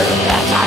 Yeah.